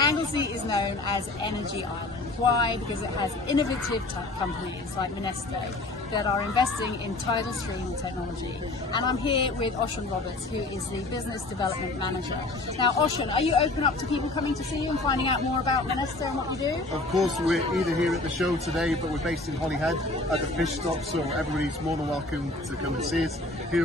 Anglesey is known as Energy Island. Why? Because it has innovative companies like Minesto that are investing in tidal stream technology. And I'm here with Osian Roberts, who is the Business Development Manager. Now, Osian, are you open up to people coming to see you and finding out more about Minesto and what you do? Of course, we're either here at the show today, but we're based in Holyhead at the fish stop, so everybody's more than welcome to come and see us, hear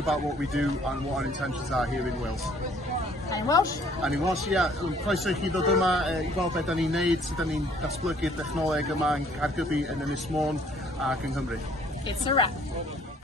about what we do and what our intentions are here in Wales. Welsh. A ni Welsh, ia. Croeso i chi ddod yma e, i gweld beth da ni'n neud, sut da ni'n datblygu'r dechnoleg yma yn Cargybi yn Ynys Môn ac yng Nghymru. It's a wrap.